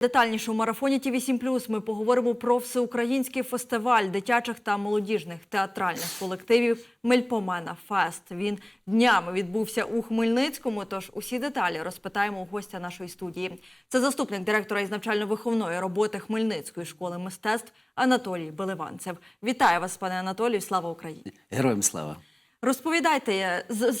Детальніше у марафоні ті 8 ми поговоримо про всеукраїнський фестиваль дитячих та молодіжних театральних колективів Мельпомена Фест. Він днями відбувся у Хмельницькому. Тож усі деталі розпитаємо у гостя нашої студії. Це заступник директора із навчально-виховної роботи Хмельницької школи мистецтв Анатолій Беливанцев. Вітаю вас, пане Анатолію. Слава Україні! Героям слава! Розповідайте з з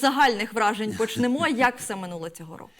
загальних вражень. Почнемо. Як все минуло цього року?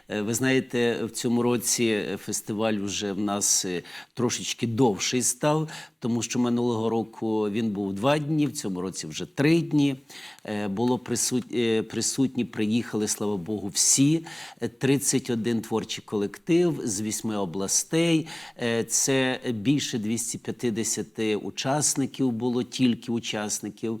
Е, Ви знаєте, в цьому році фестиваль вже в нас е, трошечки довший став, тому що минулого року він був два дні, в цьому році вже три дні. Е, Було присутні, присутні приїхали, слава Богу, всі. Е, 31 творчий колектив з вісьми областей. Е, Це більше 250 учасників було, тільки учасників.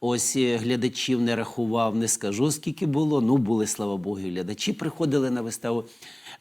Ось е, глядачів не рахував, не скажу, скільки було. Ну, були, слава Богу, глядачі приходили на виставу.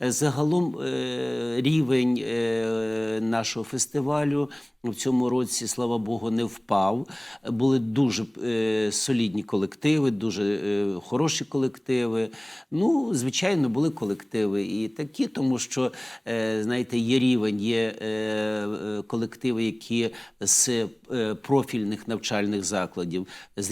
Е, Загалом е, рівень е, нашого фестивалю в цьому році, слава Богу, не впав. Були дуже е, солідні колективи, дуже е, хороші колективи. Ну, звичайно, були колективи і такі, тому що, е, знаєте, є рівень, є е, е, колективи, які з е, профільних навчальних закладів, з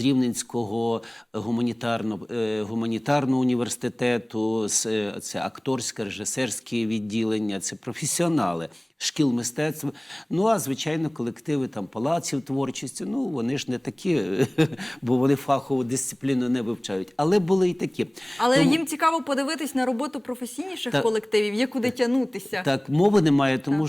Рівненського гуманітарно, е, гуманітарного університету, з, е, це акторське, режисерське відділення, це професіонали. Шкіл мистецтв, ну а звичайно, колективи там палаців творчості. Ну вони ж не такі, бо вони фахову дисципліну не вивчають. Але були і такі. Але Тому- їм цікаво подивитись на роботу професійніших Так. колективів, є куди тягнутися. Так, мови немає, тому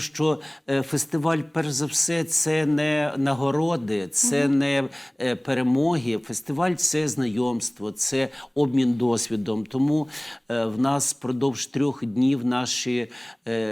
що е, фестиваль, перш за все, це не нагороди, це не е, перемоги. Фестиваль це знайомство, це обмін досвідом. Тому е, в нас впродовж трьох днів наші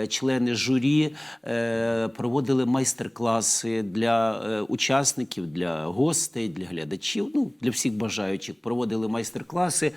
члени журі проводили майстер-класи для е, учасників, для гостей, для глядачів, ну для всіх бажаючих. Проводили майстер-класи.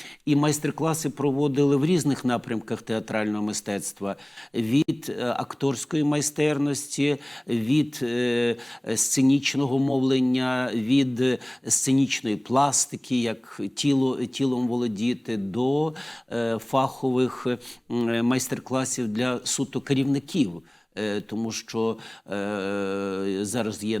І майстер-класи проводили в різних напрямках театрального мистецтва: від е, акторської майстерності, від е, сценічного мовлення, від е, сценічної пластики, як тіло, тілом володіти, до е, фахових е, майстер-класів для суто керівників. Е, Тому що е, зараз є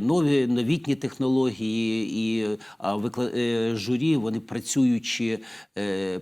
нові новітні технології, і е, журі вони працюючи,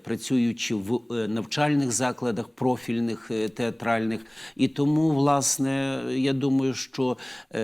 працюючи в навчальних закладах, профільних театральних. І тому, власне, я думаю, що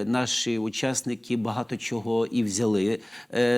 наші учасники багато чого і взяли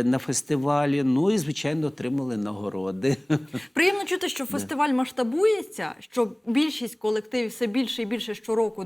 на фестивалі. Ну і звичайно отримали нагороди. Приємно чути, що фестиваль масштабується, що більшість колективів все більше і більше щороку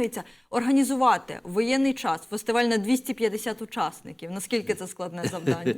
доєднується. Організувати в воєнний час фестиваль на 250 учасників. Наскільки це складне завдання?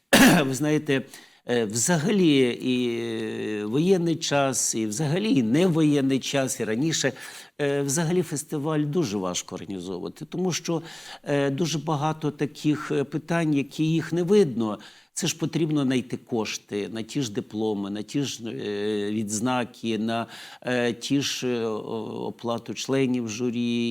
ви знаєте, е, взагалі і воєнний час, і взагалі і не воєнний час, і раніше. е, Взагалі фестиваль дуже важко організовувати, тому що е, дуже багато таких е, питань, які їх не видно. Це ж потрібно знайти кошти на ті ж дипломи, на ті ж е, відзнаки, на е, ті ж е, оплату членів журі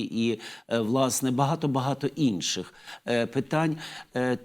і власне багато-багато інших е, питань.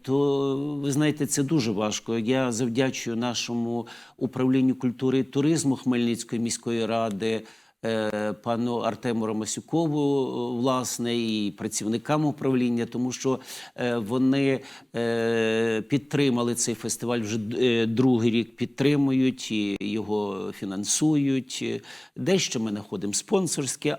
То ви знаєте, це дуже важко. Я завдячую нашому управлінню культури і туризму Хмельницької міської ради. Е, Пану Артему Ромасюкову, власне, і працівникам управління, тому що е, вони е, підтримали цей фестиваль вже е, другий рік підтримують і його фінансують. Е, Дещо ми знаходимо спонсорське,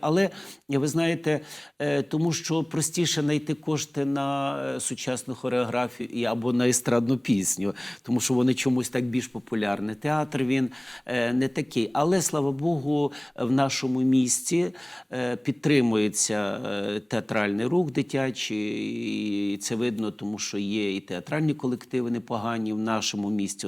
але ви знаєте, е, тому що простіше знайти кошти на е, сучасну хореографію або на естрадну пісню, тому що вони чомусь так більш популярні. Театр він е, не такий. Але слава Богу, в нашому місті е, підтримується е, театральний рух дитячий, і це видно, тому що є і театральні колективи непогані в нашому місті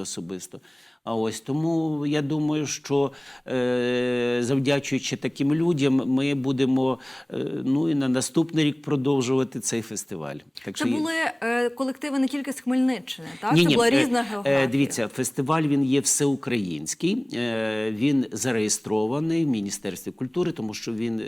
особисто. А ось тому я думаю, що е, завдячуючи таким людям, ми будемо е, ну і на наступний рік продовжувати цей фестиваль. Так Це що- були е, колективи не тільки з Хмельниччини, так? ні, Це ні, була е, різна е, географія. Дивіться, фестиваль він є всеукраїнський. е, Він зареєстрований в Міністерстві культури, тому що він е,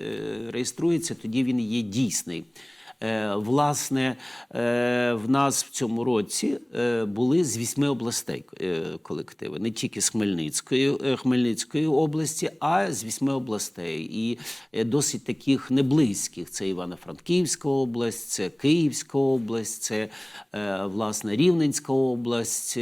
реєструється, тоді він є дійсний. Е, Власне, е, в нас в цьому році е, були з вісьми областей колективи, не тільки з Хмельницької, Хмельницької області, а з вісьми областей. І досить таких неблизьких. Це Івано-Франківська область, це Київська область, це власне Рівненська область,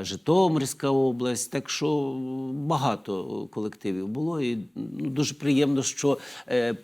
Житомирська область. Так що багато колективів було. І ну, дуже приємно, що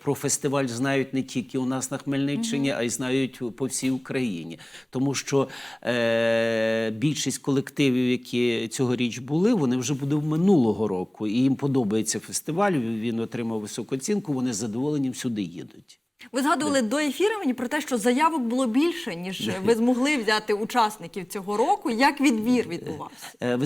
про фестиваль знають не тільки у нас на Хмельниччині, а й знають по всій Україні. Тому що е, більшість колективів, які цьогоріч були, вони вже були минулого року. І їм подобається фестиваль. Він отримав високу оцінку. Вони задоволені всюди їдуть. Ви згадували до ефіру мені про те, що заявок було більше, ніж ви змогли взяти учасників цього року. Як відбір відбувався? Е, Ви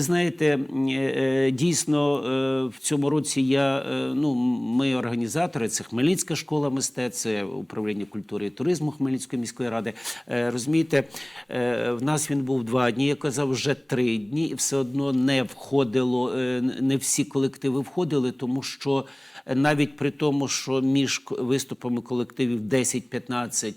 знаєте, е, дійсно е, в цьому році я е, ну ми організатори. Це Хмельницька школа мистецтв, це управління культури і туризму Хмельницької міської ради. Е, Розумієте, е, в нас він був два дні. Я казав, вже три дні, і все одно не входило. е, Не всі колективи входили, тому що. Навіть при тому, що між виступами колективів 10-15,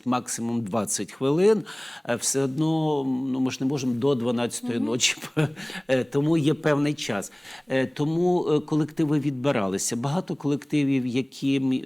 максимум 20 хвилин, е, все одно ну, ми ж не можемо до 12-ї ночі, Е, тому є певний час. Е, Тому колективи відбиралися. Багато колективів, яким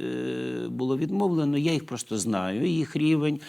було відмовлено, я їх просто знаю, їх рівень.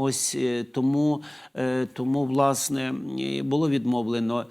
Ось е, тому, е, тому власне е, було відмовлено.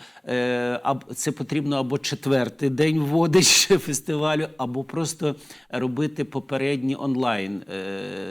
Це потрібно або четвертий день вводить ще фестивалю, або просто робити попередній онлайн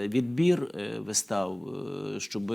відбір вистав, щоб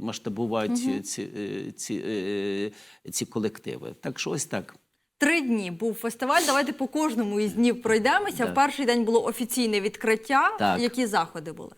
масштабувати ці, е, ці, е, ці колективи. Так що ось так. Три дні був фестиваль. Давайте по кожному із днів пройдемося. В перший день було офіційне відкриття. Так. Які заходи були?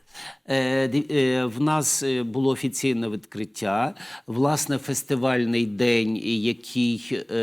Е, е, В нас е, було офіційне відкриття. Власне, фестивальний день, який е,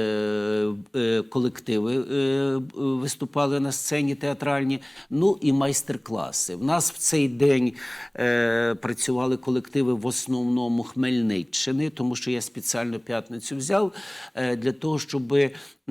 е, колективи е, виступали на сцені театральні. Ну і майстер-класи. В нас в цей день е, працювали колективи в основному Хмельниччини, тому що я спеціально п'ятницю взяв е, для того, щоб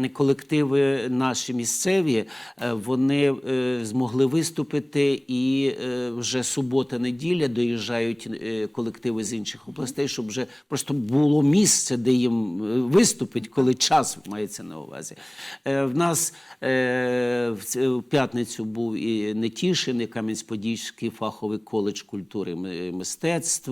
колективи наші місцеві е, вони е, змогли виступити і е, вже субота-неділя доїжджають колективи з інших областей, щоб вже просто було місце, де їм виступити, коли час мається на увазі. В нас в п'ятницю був і Нетішин, і Кам'янець-Подільський фаховий коледж культури і мистецтв.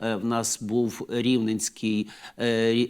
В нас був Рівненський,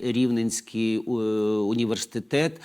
Рівненський університет,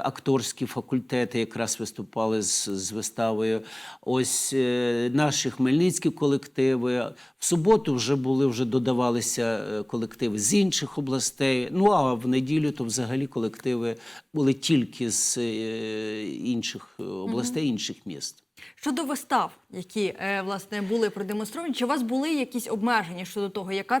акторські факультети якраз виступали з, з виставою. Ось е, наші хмельницькі колективи. В суботу вже були, вже додавалися е, колективи з інших областей. Ну а в неділю то взагалі колективи були тільки з е, інших е, областей, інших міст. Щодо вистав, які е, власне були продемонстровані, чи у вас були якісь обмеження щодо того, яка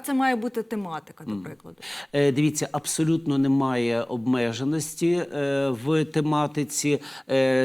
це має бути тематика, до прикладу? Е, Дивіться, абсолютно немає обмеженості е, в тематиці.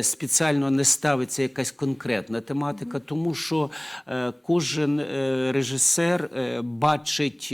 Спеціально не ставиться якась конкретна тематика, тому що кожен режисер бачить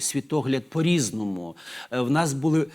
світогляд по-різному. Е, В нас були.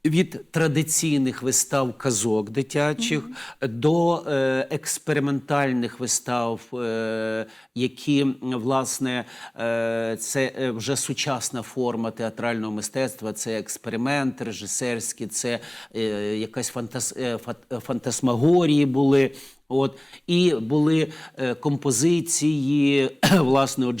Від традиційних вистав казок дитячих до е, експериментальних вистав, е, які власне е, це е, вже сучасна форма театрального мистецтва, це експеримент режисерський, це е, якась фантас, е, фантасмагорії були. От і були е, композиції, власне, от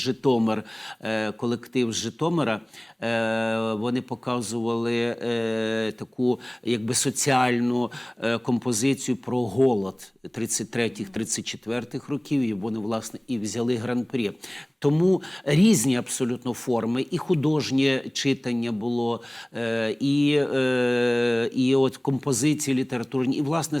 Житомир, е, колектив Житомира. Е, вони показували е, таку якби соціальну е, композицію про голод 33-34 років. І вони власне і взяли гран-прі. Тому різні абсолютно форми, і художнє читання було, е, і, е, і от композиції літературні, і власне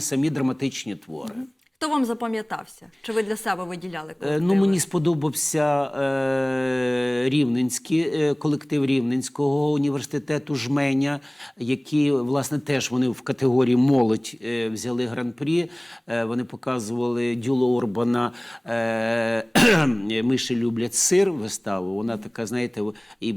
самі драматичні твори. Хто вам запам'ятався? Чи ви для себе виділяли Е, колективи? Ну, мені сподобався е, рівненський е, колектив Рівненського університету Жменя, які власне теж вони в категорії молодь е, взяли гран-прі. Е, вони показували Дюло Орбана е, Миші люблять сир виставу. Вона така, знаєте, і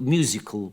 мюзикл.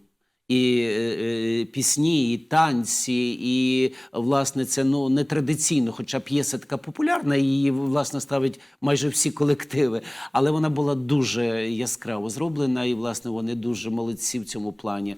І е, е, пісні, і танці, і власне це ну не традиційно, хоча п'єса така популярна, її власне ставить майже всі колективи. Але вона була дуже яскраво зроблена, і власне вони дуже молодці в цьому плані.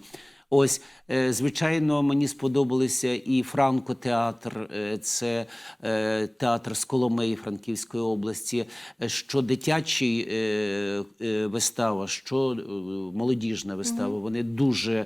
Ось, е, звичайно, мені сподобалися і Франко-театр, е, це е, театр з Коломиї Франківської області, що дитячий е, вистава, що молодіжна вистава. Вони дуже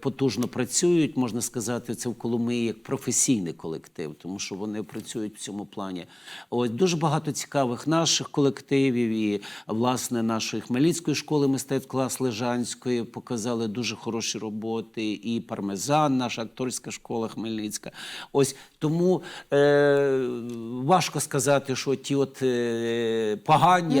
потужно працюють, можна сказати, це в Коломиї як професійний колектив, тому що вони працюють в цьому плані. Ось дуже багато цікавих наших колективів і власне нашої Хмельницької школи мистецтв клас Лежанської показали дуже хороші роботи. І пармезан, наша акторська школа Хмельницька. Ось тому е, важко сказати, що ті от е, погані,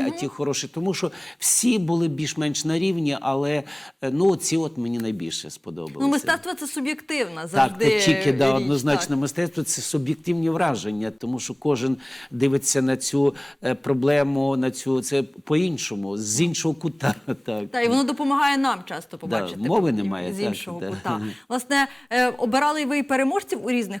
а ті хороші, тому що всі були більш-менш на рівні, але е, ну ці от мені найбільше сподобалися. Ну, мистецтво це суб'єктивна Так, завжди. не тільки да, річ, однозначно так. мистецтво це суб'єктивні враження, тому що кожен дивиться на цю е, проблему, на цю це по-іншому, з іншого кута. Так. Та і воно допомагає нам часто побачити мови немає, з так, іншого да. кута. Власне, е, обирали ви і переможців у різних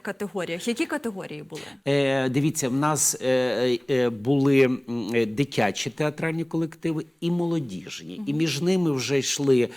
категоріях. Які категорії були? Е, дивіться, в нас е, е, були е, дитячі театральні колективи і молодіжні. І між ними вже йшли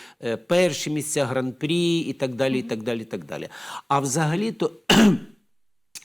перші місця, гран-прі і так далі. і так далі, і так далі. А взагалі-то. Е,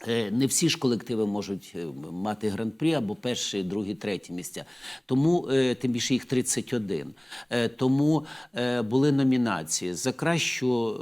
Не всі ж колективи можуть е, мати гран-прі або перше, друге, третє місця. Тому е, тим більше їх 31. Е, Тому е, були номінації за кращу,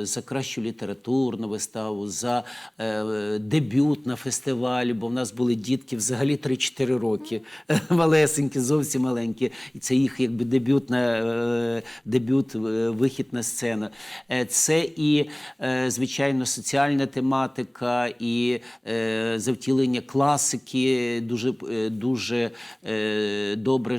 е, за кращу літературну виставу, за е, дебют на фестивалі, бо в нас були дітки взагалі 3-4 роки, малесенькі, зовсім маленькі. І це їх якби дебют на е, дебют, е, вихід на сцену. Е, Це і, е, звичайно, соціальна тематика, і е, завтілення класики. Дуже, е, дуже е, добре,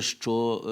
що е,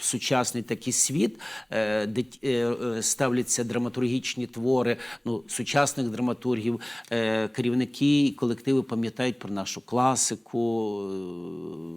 в сучасний такий світ е, де е, е, ставляться драматургічні твори ну, сучасних драматургів. Е, керівники і колективи пам'ятають про нашу класику.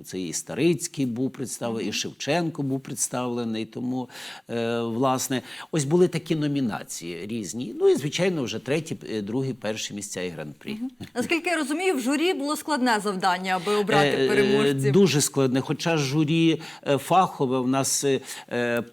Е, Це і Старицький був представлений, і Шевченко був представлений. Тому, е, власне, ось були такі номінації різні. Ну і звичайно, вже треті, е, другі, перші місця і гран-прі. Наскільки я розумію, в журі було складне завдання, аби обрати Е, е, переможців. Дуже складне. Хоча журі е, фахове в нас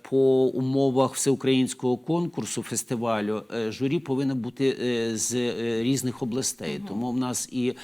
по умовах всеукраїнського конкурсу фестивалю журі повинно бути з різних областей. Тому в нас і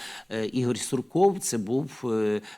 Ігор Сурков, це був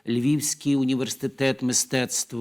Львівський університет мистецтв.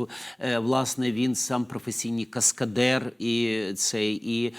Власне, він сам професійний каскадер, і цей і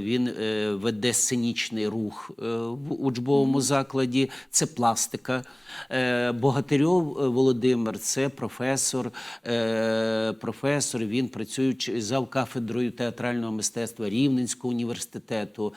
він веде сценічний рух в учбовому закладі. Це пластика. Е, Богатирьов е, Володимир, це професор. е, Професор. Він працюючи зав кафедрою театрального мистецтва Рівненського університету.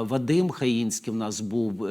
Вадим Хаїнський в нас був.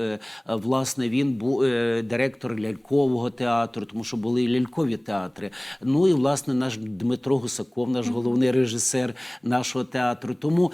Власне, він був директор лялькового театру, тому що були і лялькові театри. Ну і власне наш Дмитро Гусаков, наш головний режисер нашого театру. Тому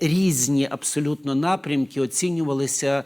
різні абсолютно напрямки оцінювалися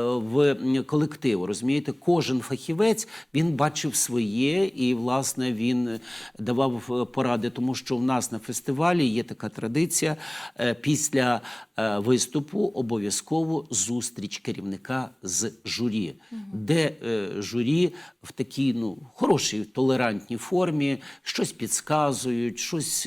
в колективу. Розумієте, кожен фахівець він бачив своє і власне він давав е, поради, тому що в нас на фестивалі є така традиція е, після е, виступу обов'язково зустріч керівника з журі, де е, журі в такій ну хорошій толерантній формі щось підказують, щось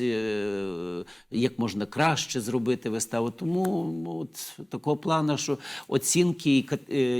е, як можна краще зробити виставу. Тому ну, от такого плану, що оцінки і е,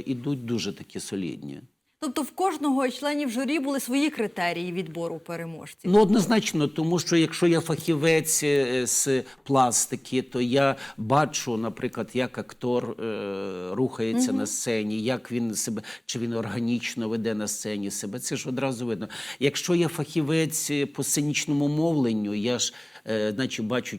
ідуть дуже такі солідні. Тобто в кожного із членів журі були свої критерії відбору переможців. Ну, однозначно, тому що якщо я фахівець е, з пластики, то я бачу, наприклад, як актор е, рухається на сцені, як він себе, чи він органічно веде на сцені себе. Це ж одразу видно. Якщо я фахівець е, по сценічному мовленню, я ж. Е, Значить, бачу,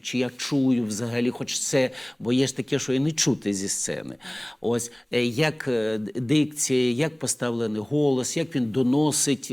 чи я чую взагалі, хоч це, бо є ж таке, що і не чути зі сцени. Ось е, як е, дикція, як поставлений голос, як він доносить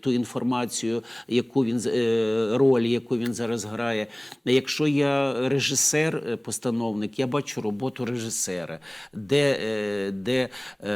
ту інформацію, яку він роль, яку він зараз грає. Якщо я режисер, постановник, я бачу роботу режисера, де, де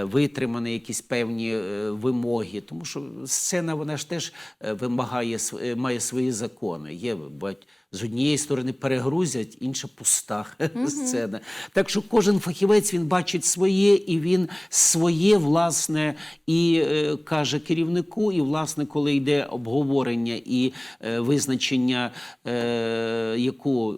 витримані якісь певні вимоги, тому що сцена вона ж теж вимагає має свої закони. Є бать- З однієї сторони перегрузять, інша пуста сцена. Так що кожен фахівець він бачить своє, і він своє власне і е, каже керівнику, і власне, коли йде обговорення і е, визначення, е, яку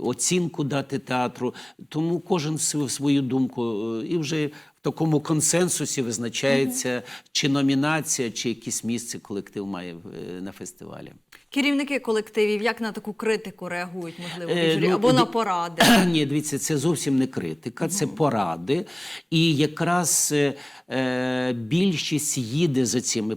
оцінку дати театру, тому кожен св- свою думку е, і вже. В такому консенсусі визначається чи номінація, чи якесь місце колектив має е, на фестивалі. Керівники колективів як на таку критику реагують, можливо, від Е, журі, ну, або на поради. Ні, дивіться, це зовсім не критика, це поради. І якраз е, е, більшість їде за цими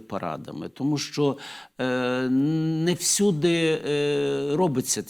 порадами, тому що е, не всюди е, робиться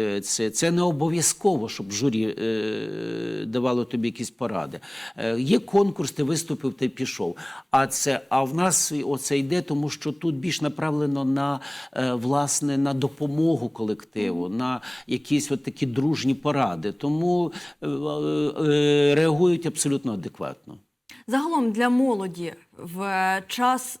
це. Це не обов'язково, щоб журі е, давало тобі якісь поради. Е, є конкурс, ти виступив, ти пішов. А це а в нас оце йде, тому що тут більш направлено на е, власне на допомогу колективу, на якісь от такі дружні поради. Тому е, е, реагують абсолютно адекватно. Загалом для молоді в час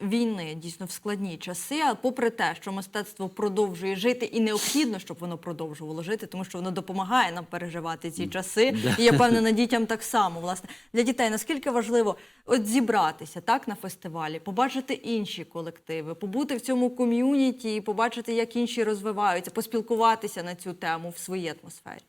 війни, дійсно в складні часи, а попри те, що мистецтво продовжує жити, і необхідно, щоб воно продовжувало жити, тому що воно допомагає нам переживати ці часи. І я певна, дітям так само. Власне, для дітей наскільки важливо от зібратися так на фестивалі, побачити інші колективи, побути в цьому ком'юніті, і побачити, як інші розвиваються, поспілкуватися на цю тему в своїй атмосфері.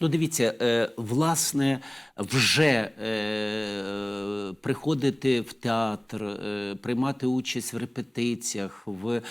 Ну, дивіться, е, власне, вже е, приходити в театр, е, приймати участь в репетиціях, в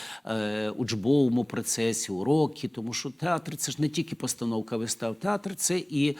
учбовому процесі, уроки, тому що театр це ж не тільки постановка вистав, театр це і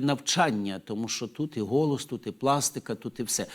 навчання, тому що тут і голос, тут і пластика, тут і все.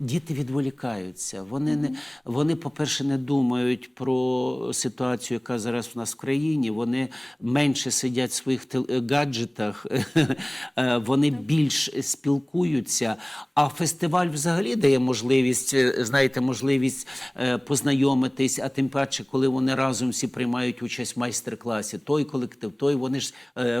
Діти відволікаються. Вони, не, вони, по-перше, не думають про ситуацію, яка зараз в нас в країні. Вони менше сидять в своїх тел- гаджетах, е, вони більш спілкуються. А фестиваль взагалі дає можливість, е, знаєте, можливість е, познайомитись, а тим паче, коли вони разом всі приймають участь в майстер-класі, той колектив, той вони ж е,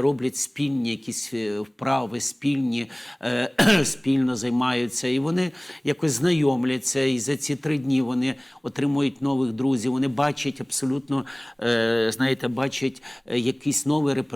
роблять спільні якісь е, вправи, спільні, е, спільно займаються. І вони якось знайомляться. І за ці три дні вони отримують нових друзів. Вони бачать абсолютно, е, знаєте, бачать е, якийсь новий репертуар,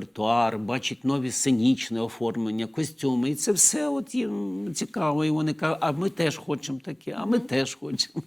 бачать нові сценічне оформлення, костюми. І це все от їм цікаво. І вони кажуть, а ми теж хочемо таке, а ми теж хочемо.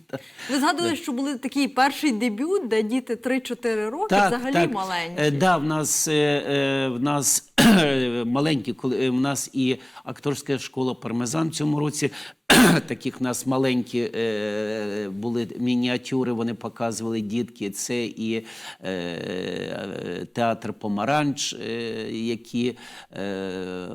Ви згадували, що були такий перший дебют, де діти 3-4 роки, взагалі маленькі. Е, да, в нас, е, е, в нас маленькі, коли в нас і акторська школа Пармезан в цьому році. Таких в нас маленькі е, були мініатюри, вони показували дітки. Це і е, театр Помаранч, е, які е,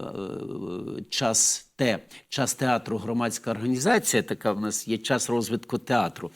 час те, час театру, громадська організація, така в нас є час розвитку театру.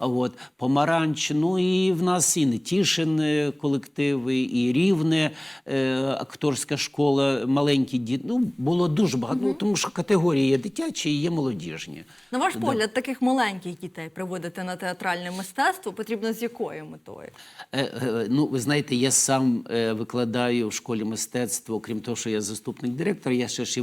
От, Помаранч, ну і в нас і Нетішин колективи, і Рівне е, акторська школа, маленькі діти. Ну, було дуже багато, ну, тому що категорії є дитячі і є молодіжні. На ваш погляд, таких маленьких дітей приводити на театральне мистецтво потрібно з якою метою? Е, е, Ну, ви знаєте, я сам е, викладаю в школі мистецтва, окрім того, що я заступник директора, я ще ж і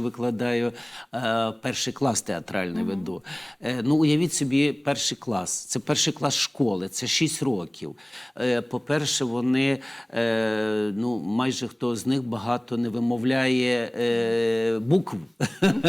викладаю е, перший клас театральний веду. Е, Ну, уявіть собі, перший клас. Це перший клас школи, це 6 років. Е, По-перше, вони, е, ну, майже хто з них багато не вимовляє е, букв.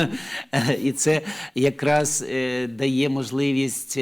І це якраз дає можливість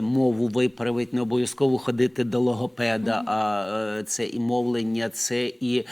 мову виправити, не обов'язково ходити до логопеда, а це і мовлення, це і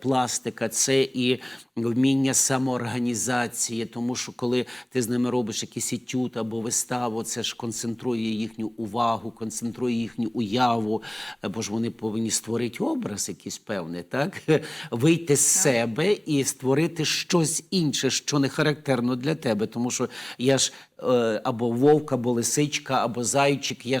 пластика, це і вміння самоорганізації, тому що коли ти з ними робиш якийсь етюд або виставу, це ж концентрує їхню увагу, концентрує їхню уяву, е, бо ж вони повинні створити образ якийсь певний, так? Вийти з себе і створити щось інше, що не характерно для тебе. Тому що я ж е, або вовк, або лисичка, або зайчик. Я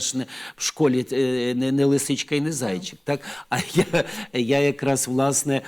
ж не в школі е, не, не лисичка і не зайчик. Так? А я, я якраз власне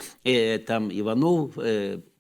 там Іванов.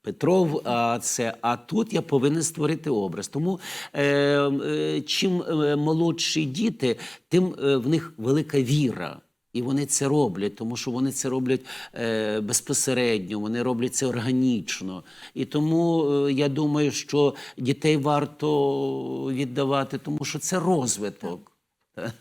Петров, а це а тут я повинен створити образ. Тому е, е, чим е, молодші діти, тим е, в них велика віра. І вони це роблять, тому що вони це роблять е, безпосередньо, вони роблять це органічно. І тому е, я думаю, що дітей варто віддавати, тому що це розвиток.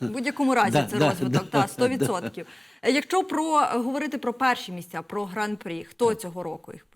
В будь-якому разі Да, це да, розвиток, да, та 100%. Е, Якщо про говорити про перші місця, про гран-прі, хто цього року їх?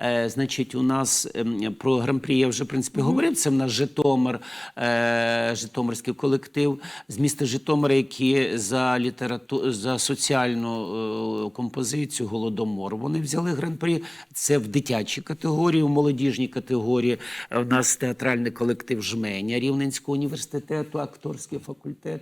Е, значить, у нас ем, про гран-прі я вже в принципі говорив. Це в нас Житомир, е, Житомирський колектив з міста Житомира, які за літерату за соціальну е, композицію Голодомор. Вони взяли гран-прі. Це в дитячій категорії, в молодіжній категорії. У нас театральний колектив Жменя Рівненського університету, акторський факультет.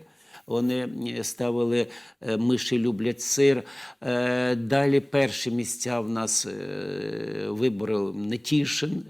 Вони е, ставили е, миші люблять сир. Е, Далі перші місця в нас е, Нетішин.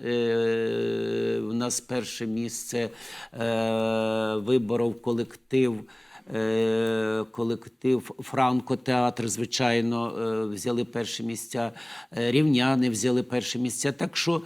У нас перше місце виборов колектив. Колектив Франко театр, звичайно, взяли перші місця. Рівняни взяли перші місця. Так що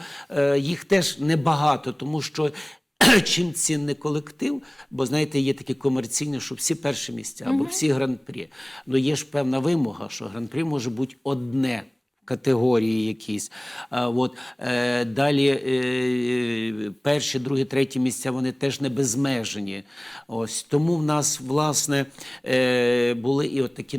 їх теж небагато, тому що чим цінний колектив, бо знаєте, є такі комерційні, що всі перші місця або всі гран-прі. Ну є ж певна вимога, що гран-прі може бути одне. Категорії якісь. А, от, е, далі е, перші, другі, треті місця вони теж не безмежені. Ось тому в нас власне е, були і от такі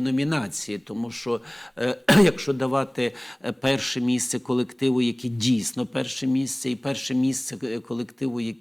номінації, тому що е, якщо давати перше місце колективу, який дійсно перше місце, і перше місце колективу, е,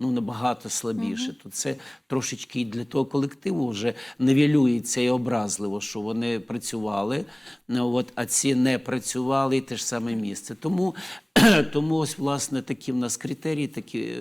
ну набагато слабіше, то це трошечки і для того колективу вже невілюється і образливо, що вони працювали, ну, от, а ці не працювали і те ж саме місце. Тому, тому ось власне такі в нас критерії, такі е,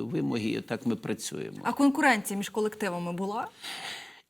вимоги, і так ми працюємо. А конкуренція між колективами була?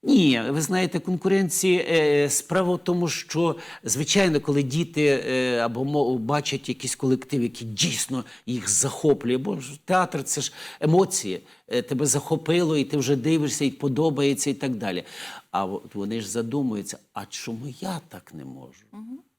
Ні, ви знаєте, конкуренції е, справа в тому, що звичайно, коли діти е, або бачать якийсь колектив, який дійсно їх захоплює, бо театр це ж емоції. Тебе захопило, і ти вже дивишся, і подобається, і так далі. А вони ж задумуються: а чому я так не можу?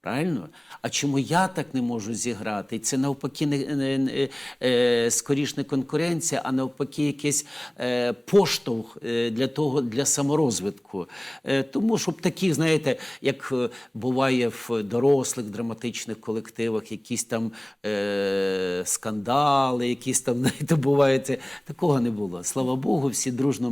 Правильно? А чому я так не можу зіграти? Це навпаки не, не, не е, скоріш не конкуренція, а навпаки, якийсь е, поштовх е, для того для саморозвитку. Е, тому щоб такі, знаєте, як е, буває в дорослих драматичних колективах, якісь там е, скандали, якісь там знаєте, бувають. Такого не було. Слава Богу, всі дружно,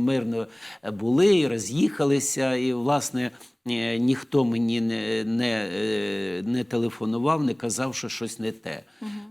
мирно е, були, і роз'їхалися, і власне. Е, Ніхто мені не, не, е, не телефонував, не казав, що щось не те.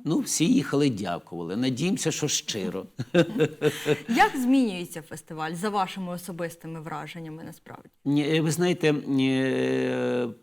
Ну, всі їхали, дякували. Надіємося, що щиро. Як змінюється фестиваль за вашими особистими враженнями насправді? Е, Ви знаєте,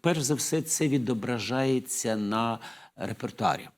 перш за все, це відображається на репертуарі.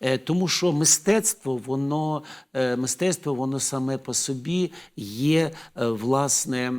Е, Тому що мистецтво, воно, е, мистецтво, воно саме по собі є, е, власне,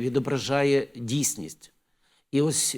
відображає дійсність. І ось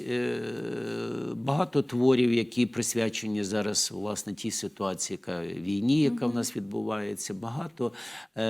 багато творів, які присвячені зараз власне тій ситуації, яка війні, яка в нас відбувається, багато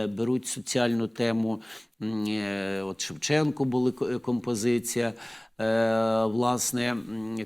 беруть соціальну тему. Е, От Шевченко була ко- композиція. Е, власне,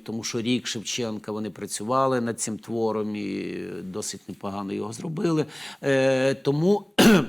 тому що рік Шевченка вони працювали над цим твором і досить непогано його зробили. Е, тому,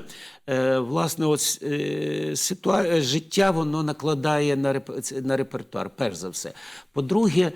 власне, ось ситуа... життя воно накладає на, реп... на репертуар, перш за все. По-друге,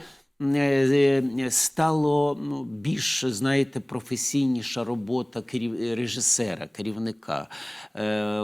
стало ну, більш, знаєте, професійніша робота керів... режисера, керівника. Е,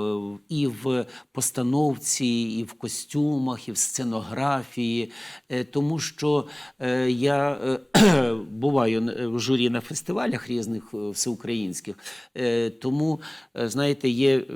і в постановці, і в костюмах, і в сценографії. Е, тому що е, я е, буваю в журі на фестивалях різних е, всеукраїнських. Е, тому, е, знаєте, є е,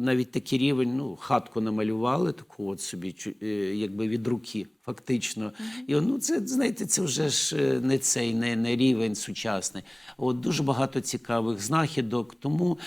навіть такий рівень, ну, хатку намалювали, таку от собі, е, якби від руки. Фактично, і ну це знаєте, це вже ж е, не цей не, не рівень сучасний. От дуже багато цікавих знахідок. Тому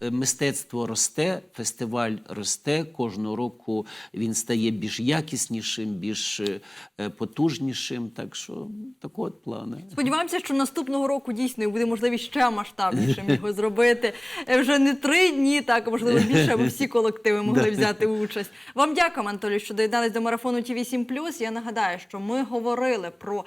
Мистецтво росте, фестиваль росте. Кожного року він стає більш якіснішим, більш е, е, потужнішим. Так що такі от плани. Сподіваємося, що наступного року дійсно буде можливість ще масштабнішим його зробити. Е, Вже не три дні, так можливо більше, аби всі колективи могли взяти участь. Вам дякую, Анатолій, що доєднались до марафону ТІВІ 7 Я нагадаю, що ми говорили про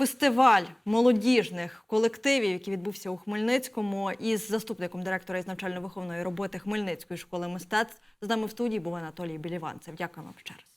фестиваль молодіжних колективів, який відбувся у Хмельницькому, із заступником директора із навчально-виховної роботи Хмельницької школи мистецтв. З нами в студії був Анатолій Біліванцев. Дякую вам ще раз.